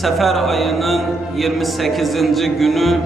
Sefer ayının 28. günü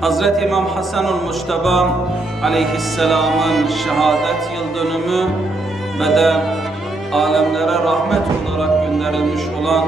Hazreti İmam Hasanul Muştaba aleyhisselamın şehadet yıl dönümü ve de alemlere rahmet olarak gönderilmiş olan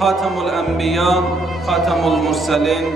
Hatemul Enbiya, Hatemul Murselin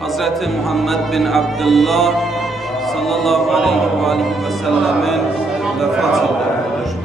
Hazreti Muhammed bin Abdullah sallallahu aleyhi ve aleyhi ve sellemin vefat yıl dönümüdür.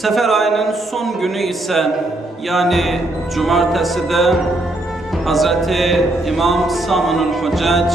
Sefer ayının son günü ise yani cumartesi de Hazreti İmam Samunul Hucac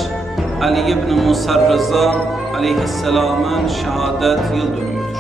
Ali ibn Musa Rıza aleyhisselamın şehadet yıl dönümüdür.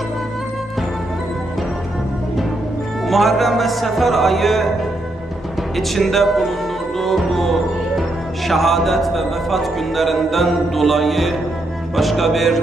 Muharrem ve Sefer ayı içinde bulundurduğu bu şehadet ve vefat günlerinden dolayı başka bir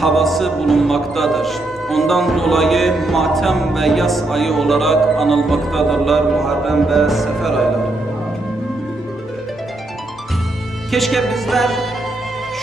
havası bulunmaktadır. Ondan dolayı matem ve yas ayı olarak anılmaktadırlar Muharrem ve Sefer ayları. Keşke bizler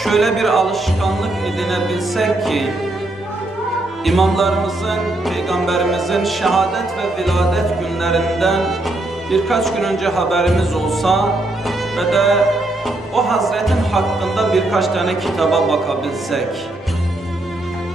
şöyle bir alışkanlık edinebilsek ki imamlarımızın, peygamberimizin şehadet ve viladet günlerinden birkaç gün önce haberimiz olsa ve de o Hazretin hakkında birkaç tane kitaba bakabilsek.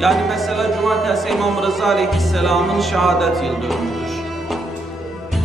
Yani mesela Cumartesi İmam Rıza Aleyhisselam'ın şehadet yıl dönümüdür.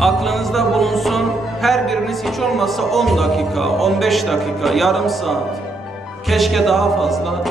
Aklınızda bulunsun, her biriniz hiç olmazsa 10 dakika, 15 dakika, yarım saat, keşke daha fazla,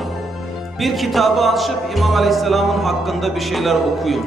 bir kitabı açıp İmam Aleyhisselam'ın hakkında bir şeyler okuyun.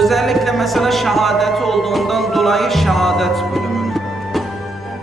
Özellikle mesela şehadeti olduğundan dolayı şehadet bölümünü.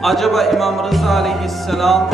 Acaba İmam Rıza Aleyhisselam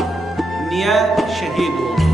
niye şehit oldu?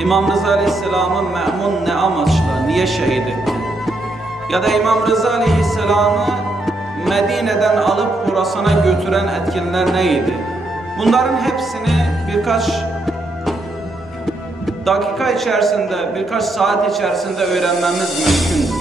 İmam Rıza Aleyhisselam'ı me'mun ne amaçla, niye şehit etti? Ya da İmam Rıza Aleyhisselam'ı Medine'den alıp Horasan'a götüren etkinler neydi? Bunların hepsini birkaç dakika içerisinde, birkaç saat içerisinde öğrenmemiz mümkündür.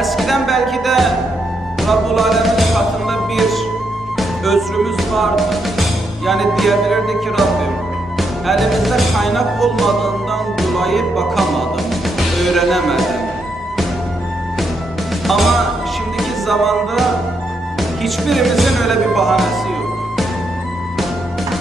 Eskiden belki de Rabbul Alemin katında bir özrümüz vardı. Yani diyebilirdi ki Rabbim, elimizde kaynak olmadığından dolayı bakamadım, öğrenemedim. Ama şimdiki zamanda hiçbirimizin öyle bir bahanesi yok.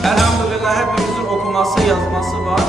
Elhamdülillah hepimizin okuması, yazması var.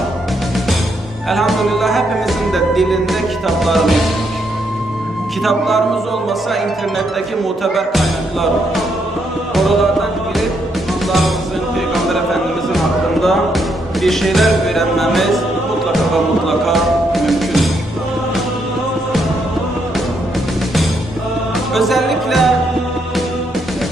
Elhamdülillah hepimizin de dilinde kitaplarımız var. Kitaplarımız olmasa internetteki muteber kaynaklar var. Oralardan girip Allah'ımızın, Peygamber Efendimizin hakkında bir şeyler öğrenmemiz mutlaka ve mutlaka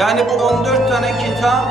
Yani bu 14 tane kitap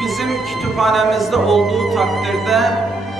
bizim kütüphanemizde olduğu takdirde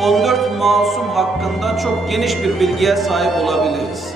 14 masum hakkında çok geniş bir bilgiye sahip olabiliriz.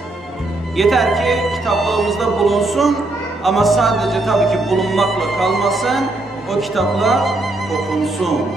Yeter ki kitaplığımızda bulunsun ama sadece tabii ki bulunmakla kalmasın, o kitaplar okunsun.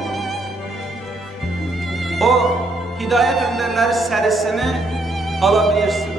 O Hidayet Önderleri serisini alabilirsiniz.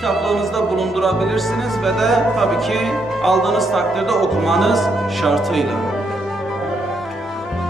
Kitaplığınızda bulundurabilirsiniz ve de tabii ki aldığınız takdirde okumanız şartıyla.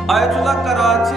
Ayetullah Karaati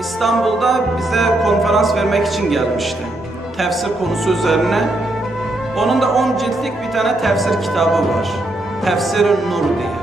İstanbul'da bize konferans vermek için gelmişti. Tefsir konusu üzerine. Onun da 10 ciltlik bir tane tefsir kitabı var. Tefsir-i Nur diye.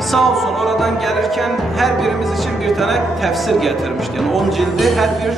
Sağ olsun oradan gelirken her birimiz için bir tane tefsir getirmişti. Yani 10 cildi her bir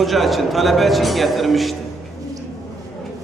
hoca için, talebe için getirmişti.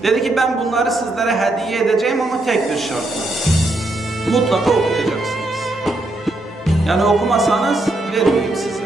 Dedi ki ben bunları sizlere hediye edeceğim ama tek bir şartla. Mutlaka okuyacaksınız. Yani okumasanız vermeyeyim size.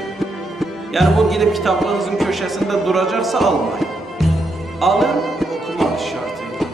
Yani bu gidip kitaplığınızın köşesinde duracaksa almayın. Alın okumak şartıyla.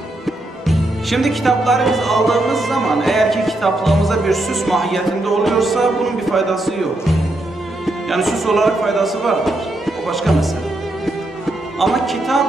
Şimdi kitapları biz aldığımız zaman eğer ki kitaplığımıza bir süs mahiyetinde oluyorsa bunun bir faydası yok. Yani süs olarak faydası vardır. O başka mesele. Ama kitap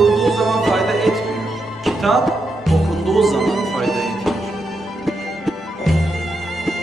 durduğu zaman fayda etmiyor. Kitap okunduğu zaman fayda ediyor.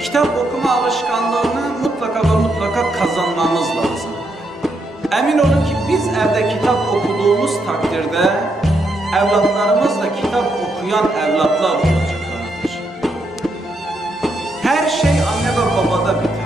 Kitap okuma alışkanlığını mutlaka ve mutlaka kazanmamız lazım. Emin olun ki biz evde kitap okuduğumuz takdirde evlatlarımız da kitap okuyan evlatlar olacaklardır. Her şey anne ve babada biter.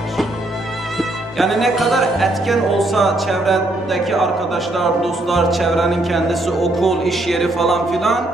Yani ne kadar etken olsa çevrendeki arkadaşlar, dostlar, çevrenin kendisi, okul, iş yeri falan filan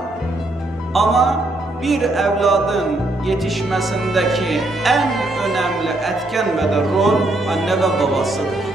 ama bir evladın yetişmesindeki en önemli etken ve de rol anne ve babasıdır.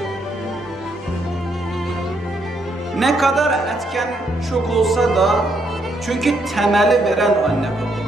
Ne kadar etken çok olsa da çünkü temeli veren anne babadır.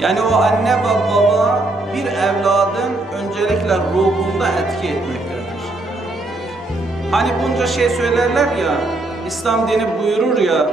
Yani o anne ve baba bir evladın öncelikle ruhunda etki etmektedir. Hani bunca şey söylerler ya, İslam dini buyurur ya,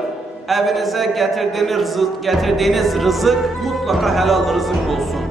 evinize getirdiğiniz rızık, getirdiğiniz rızık mutlaka helal rızık olsun.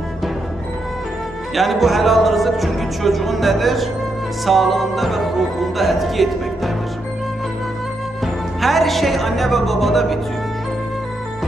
Yani bu helal rızık çünkü çocuğun nedir? Sağlığında ve ruhunda etki etmektedir. Her şey anne ve babada bitiyor.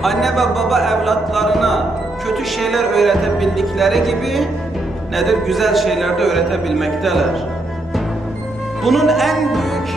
Anne ve baba evlatlarına kötü şeyler öğretebildikleri gibi nedir? Güzel şeyler de öğretebilmekteler. Bunun en büyük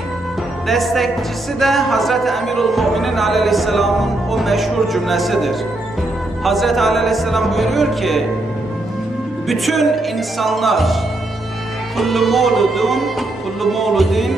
destekçisi de Hazreti Emirul Müminin Aleyhisselam'ın o meşhur cümlesidir. Hazreti Aleyhisselam buyuruyor ki bütün insanlar kullu mevludun kullu mevludin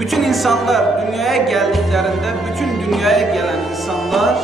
bütün insanlar dünyaya geldiklerinde bütün dünyaya gelen insanlar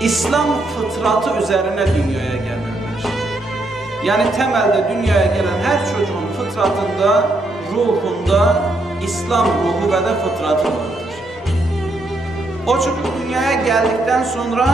İslam fıtratı üzerine dünyaya gelirler. Yani temelde dünyaya gelen her çocuğun fıtratında, ruhunda İslam ruhu ve de fıtratı vardır. O çocuk dünyaya geldikten sonra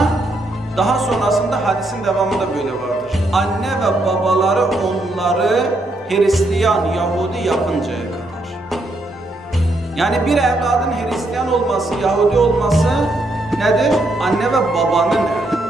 daha sonrasında hadisin devamında böyle vardır. Anne ve babaları onları Hristiyan, Yahudi yapıncaya kadar. Yani bir evladın Hristiyan olması, Yahudi olması nedir? Anne ve babanın elinde.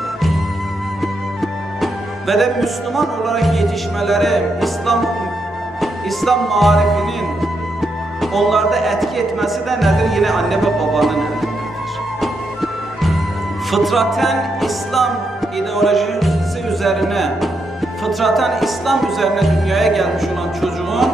Ve de Müslüman olarak yetişmeleri, İslam İslam marifinin onlarda etki etmesi de nedir? Yine anne ve babanın elindedir. Fıtraten İslam ideolojisi üzerine, fıtraten İslam üzerine dünyaya gelmiş olan çocuğun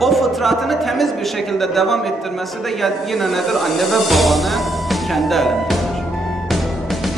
o fıtratını temiz bir şekilde devam ettirmesi de yine nedir? Anne ve babanın kendi elindedir.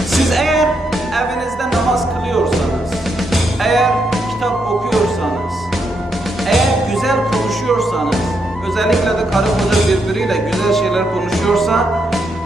Siz eğer evinizde namaz kılıyorsanız, eğer kitap okuyorsanız, eğer güzel konuşuyorsanız, özellikle de karı koca birbiriyle güzel şeyler konuşuyorsa,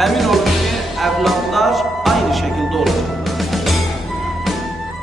emin olun ki evlatlar aynı şekilde olacaklar.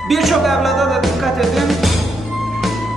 Birçok evlada da dikkat edin,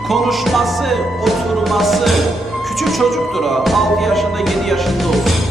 konuşması, oturması, küçük çocuktur o, 6 yaşında, 7 yaşında olsun.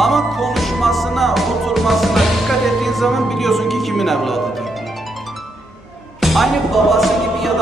Ama konuşmasına, oturmasına dikkat ettiğin zaman biliyorsun ki kimin evladıdır. Aynı babası gibi ya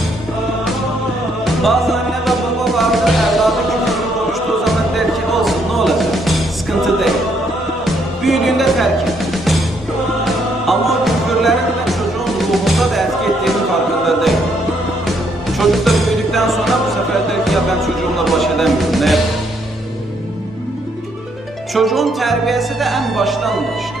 Çocuğun terbiyesi de en baştan başlar.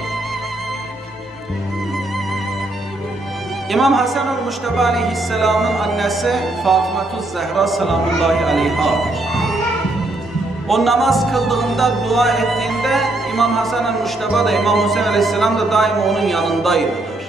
İmam Hasan-ül Müşteba Aleyhisselam'ın annesi Fatıma Zehra selamullahi aleyhadır. O namaz kıldığında, dua ettiğinde İmam Hasan-ül Müşteba da İmam Hüseyin Aleyhisselam da daima onun yanındaydılar.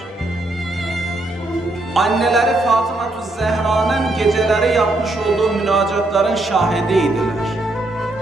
Anneleri Fatıma Zehra'nın geceleri yapmış olduğu münacatların şahidiydiler.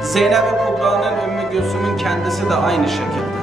Zeynep-i Kubra'nın Ümmü Gülsüm'ün kendisi de aynı şekilde.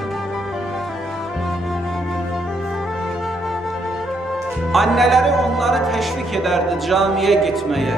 Anneleri onları teşvik ederdi camiye gitmeye.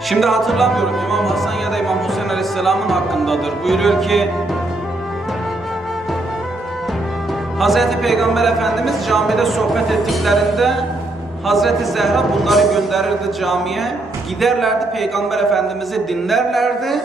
Şimdi hatırlamıyorum İmam Hasan ya da İmam Hüseyin Aleyhisselam'ın hakkındadır. Buyuruyor ki Hz. Peygamber Efendimiz camide sohbet ettiklerinde Hazreti Zehra bunları gönderirdi camiye. Giderlerdi Peygamber Efendimiz'i dinlerlerdi.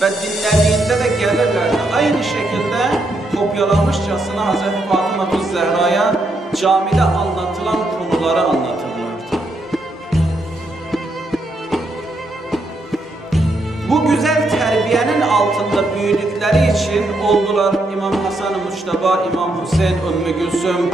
Ve dinlediğinde de gelirlerdi. Aynı şekilde kopyalamışçasına Hz. Fatıma Zehra'ya camide anlatılan konuları anlatırlardı. Bu güzel terbiyenin altında büyüdükleri için oldular İmam Hasan-ı Muştaba, İmam Hüseyin, Ümmü Gülsüm,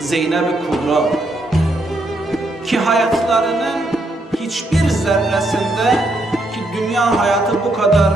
Zeynep-i Kubra. Ki hayatlarının hiçbir zerresinde ki dünya hayatı bu kadar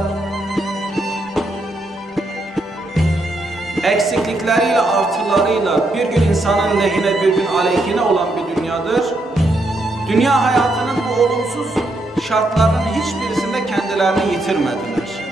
eksiklikleriyle artılarıyla bir gün insanın lehine bir gün aleyhine olan bir dünyadır. Dünya hayatının bu olumsuz şartlarının hiçbirisinde kendilerini yitirmediler.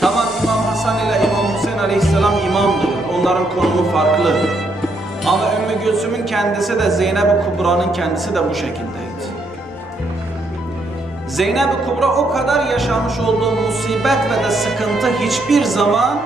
Tamam İmam Hasan ile İmam Hüseyin aleyhisselam imamdır. Onların konumu farklı. Ama Ümmü Gülsüm'ün kendisi de Zeynep-i Kubra'nın kendisi de bu şekildeydi. Zeynep-i Kubra o kadar yaşamış olduğu musibet ve de sıkıntı hiçbir zaman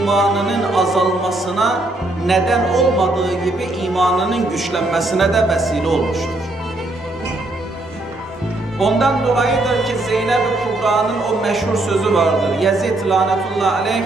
imanının azalmasına neden olmadığı gibi imanının güçlenmesine de vesile olmuştur. Ondan dolayıdır ki Zeynep-i Kubra'nın o meşhur sözü vardır. Yezid lanetullah aleyh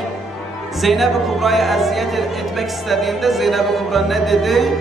Zeynep-i Kubra'ya eziyet etmek istediğinde Zeynep-i Kubra ne dedi?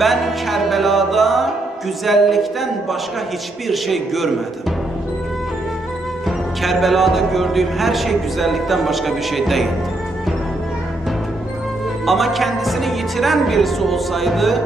Ben Kerbela'da güzellikten başka hiçbir şey görmedim. Kerbela'da gördüğüm her şey güzellikten başka bir şey değildi. Ama kendisini yitiren birisi olsaydı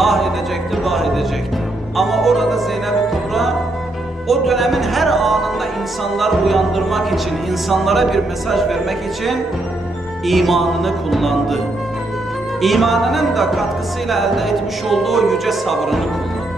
ah edecekti, vah edecekti. Ama orada Zeynep-i Kubra o dönemin her anında insanları uyandırmak için, insanlara bir mesaj vermek için imanını kullandı. İmanının da katkısıyla elde etmiş olduğu yüce sabrını kullandı.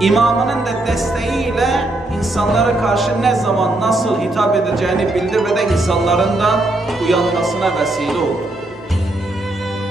İmamının da desteğiyle insanlara karşı ne zaman nasıl hitap edeceğini bildi ve de insanların da uyanmasına vesile oldu.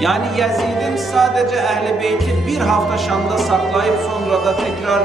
Yani Yazid'in sadece Ehl-i Beyt'i bir hafta Şam'da saklayıp sonra da tekrar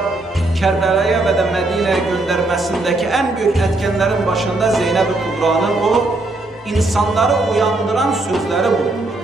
Kerbela'ya ve de Medine'ye göndermesindeki en büyük etkenlerin başında Zeynep-i Kubra'nın o insanları uyandıran sözleri bulunmaktadır.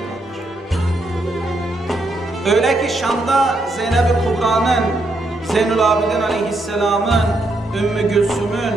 Öyle ki Şam'da Zeynep-i Kubra'nın, Zeynül Abidin Aleyhisselam'ın, Ümmü Gülsüm'ün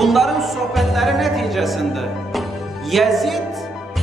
bunların sohbetleri neticesinde Yazid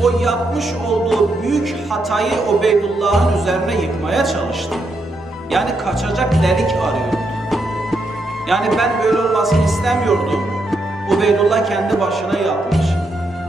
o yapmış olduğu büyük hatayı Ubeydullah'ın üzerine yıkmaya çalıştı. Yani kaçacak delik arıyordu. Yani ben böyle olmasını istemiyordum. Ubeydullah kendi başına yapmış.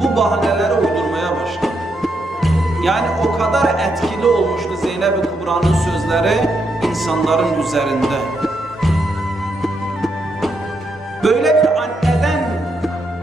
Bu bahaneleri uydurmaya başladı. Yani o kadar etkili olmuştu Zeynep-i Kubra'nın sözleri insanların üzerinde. Böyle bir anneden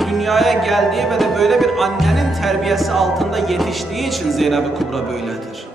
dünyaya geldiği ve de böyle bir annenin terbiyesi altında yetiştiği için Zeynep-i Kubra böyledir.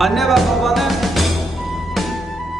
Anne ve babanın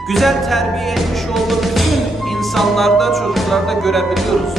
güzel terbiye etmiş olduğu bütün insanlarda, çocuklarda görebiliyoruz.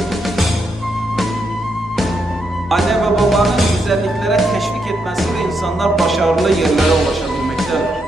Anne ve babanın güzelliklere teşvik etmesiyle insanlar başarılı yerlere ulaşabilmektedir.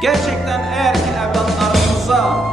Gerçekten eğer ki evlatlarımıza,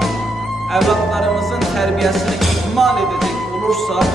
evlatlarımızın terbiyesini ihmal edecek olursak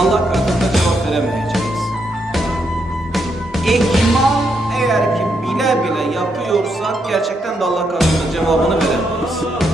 Allah katında cevap veremeyeceğiz. İhmal eğer ki bile bile yapıyorsak gerçekten de Allah katında cevabını veremeyiz.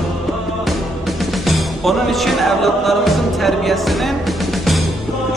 Onun için evlatlarımızın terbiyesinin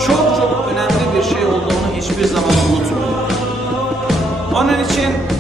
çok çok önemli bir şey olduğunu hiçbir zaman unutmayın. Onun için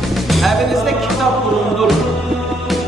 evinizde kitap bulundurun.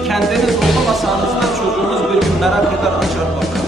Kendiniz okumasanız da çocuğunuz bir gün merak eder açar bakar.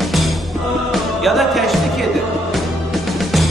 Ya da teşvik edin.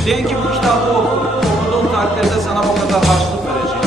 Deyin ki bu kitabı oku. Okuduğun takdirde sana bu kadar harçlık verecek.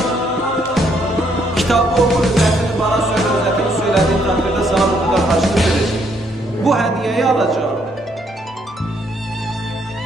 Kitabı oku, özetini bana söyle, özetini söylediğin takdirde sana bu kadar harçlık verecek. Bu hediyeyi alacağım.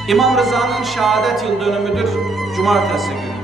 İmam Rıza'nın şehadet yıl dönümüdür cumartesi günü.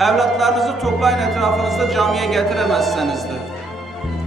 Evlatlarınızı toplayın etrafınızda camiye getiremezseniz de.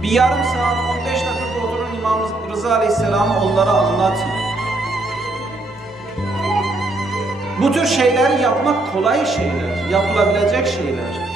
Bir yarım saat 15 dakika oturun İmam Rıza Aleyhisselam'ı onlara anlatın. Bu tür şeyleri yapmak kolay şeyler, yapılabilecek şeyler.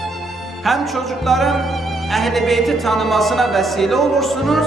Hem çocukların Ehl-i Beyt'i tanımasına vesile olursunuz,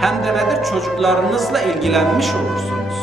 hem de nedir çocuklarınızla ilgilenmiş olursunuz.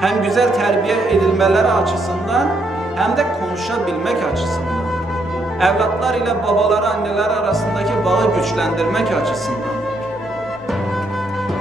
Hem güzel terbiye edilmeleri açısından hem de konuşabilmek açısından. evlatlar ile babaları, anneleri arasındaki bağı güçlendirmek açısından.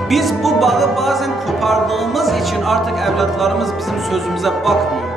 Biz bu bağı bazen kopardığımız için artık evlatlarımız bizim sözümüze bakmıyorlar.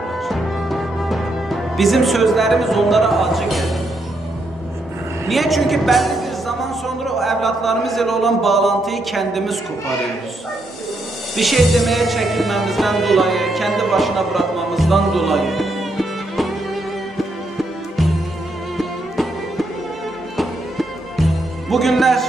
Bizim sözlerimiz onlara acı gelir. Niye? Çünkü belli bir zaman sonra o evlatlarımız ile olan bağlantıyı kendimiz koparıyoruz. Bir şey demeye çekinmemizden dolayı, kendi başına bırakmamızdan dolayı. Bugünler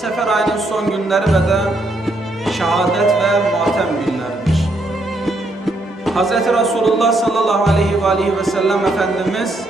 sefer ayının son günleri ve de şehadet ve matem günleridir. Hz. Resulullah sallallahu aleyhi ve aleyhi ve sellem Efendimiz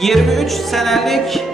23 senelik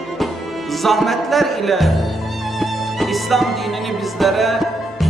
zahmetler ile İslam dinini bizlere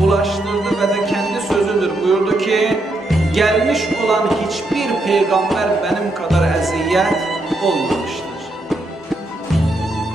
ulaştırdı ve de kendi sözüdür. Buyurdu ki gelmiş olan hiçbir peygamber benim kadar eziyet olmamıştır.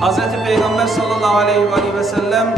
Hz. Peygamber sallallahu aleyhi ve sellem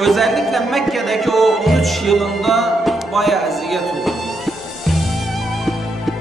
özellikle Mekke'deki o 13 yılında bayağı eziyet oldu.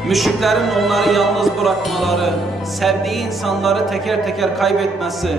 Müşriklerin onları yalnız bırakmaları, sevdiği insanları teker teker kaybetmesi,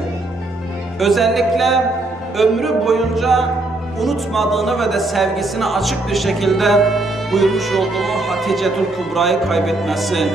özellikle ömrü boyunca unutmadığını ve de sevgisini açık bir şekilde buyurmuş olduğu Hatice'tül Kubra'yı kaybetmesi,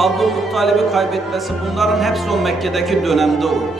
Abdülmuttalib'i kaybetmesi bunların hepsi o Mekke'deki dönemde oldu.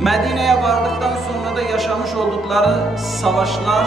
Medine'ye vardıktan sonra da yaşamış oldukları savaşlar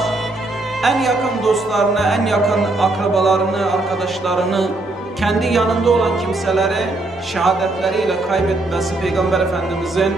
en yakın dostlarını, en yakın akrabalarını, arkadaşlarını, kendi yanında olan kimseleri şehadetleriyle kaybetmesi Peygamber Efendimizin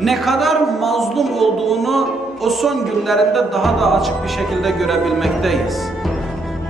ne kadar mazlum olduğunu o son günlerinde daha da açık bir şekilde görebilmekteyiz.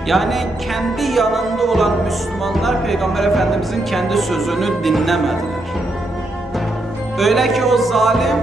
Yani kendi yanında olan Müslümanlar Peygamber Efendimizin kendi sözünü dinlemediler. Öyle ki o zalim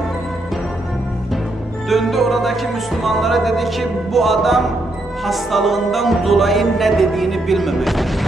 döndü oradaki Müslümanlara dedi ki bu adam hastalığından dolayı ne dediğini bilmemektedir.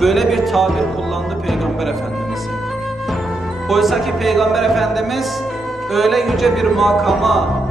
Böyle bir tabir kullandı Peygamber Efendimiz. Oysa ki Peygamber Efendimiz öyle yüce bir makama,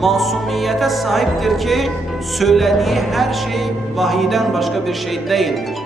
masumiyete sahiptir ki söylediği her şey vahiden başka bir şey değildir.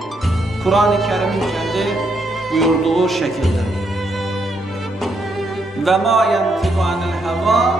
Kur'an-ı Kerim'in kendi buyurduğu şekilde. Ve ma yentiqu anil heva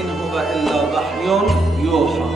in huve illa vahyun yuha.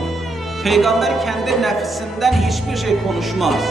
Peygamber kendi nefsinden hiçbir şey konuşmaz.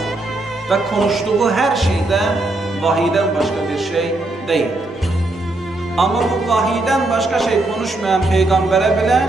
Ve konuştuğu her şeyde vahiden başka bir şey değildir. Ama bu vahiden başka şey konuşmayan peygambere bile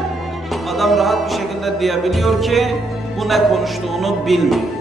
adam rahat bir şekilde diyebiliyor ki bu ne konuştuğunu bilmiyor.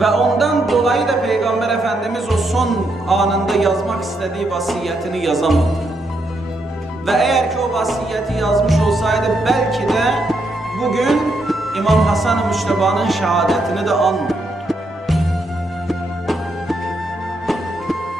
Ve ondan dolayı da Peygamber Efendimiz o son anında yazmak istediği vasiyetini yazamadı. Ve eğer ki o vasiyeti yazmış olsaydı belki de bugün İmam Hasan-ı Müşteba'nın şehadetini de anmıyordu.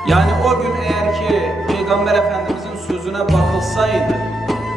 Yani o gün eğer ki Peygamber Efendimizin sözüne bakılsaydı,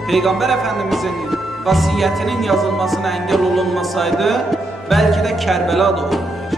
Peygamber Efendimizin vasiyetinin yazılmasına engel olunmasaydı belki de Kerbela da olmayacaktı.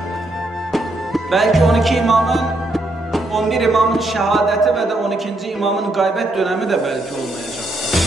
Belki 12 imamın 11 imamın şehadeti ve de 12. imamın gaybet dönemi de belki olmayacaktı.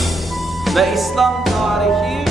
Ve İslam tarihi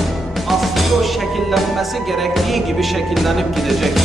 aslında o şekillenmesi gerektiği gibi şekillenip gidecekti.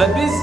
Ve biz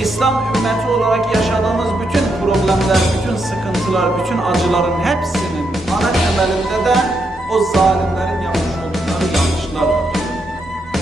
İslam ümmeti olarak yaşadığımız bütün problemler, bütün sıkıntılar, bütün acıların hepsinin ana temelinde de o zalimlerin yapmış oldukları yanlışlar var.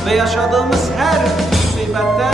Ve yaşadığımız her musibette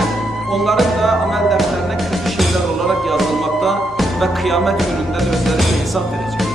onların da amel defterine kötü şeyler olarak yazılmakta ve kıyamet gününde de özlerine hesap vereceklerdir.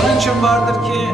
Onun için vardır ki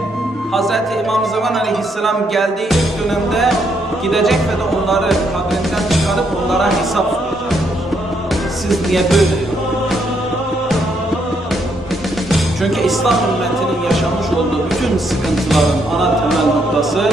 Hz. İmam Zaman Aleyhisselam geldiği ilk dönemde gidecek ve de onları kabrinden çıkarıp onlara hesap soracaktır. Siz niye böyle Çünkü İslam ümmetinin yaşamış olduğu bütün sıkıntıların ana temel noktası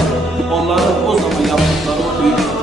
onların o zaman yaptıkları